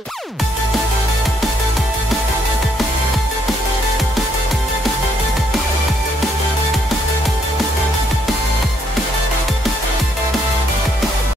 Woo!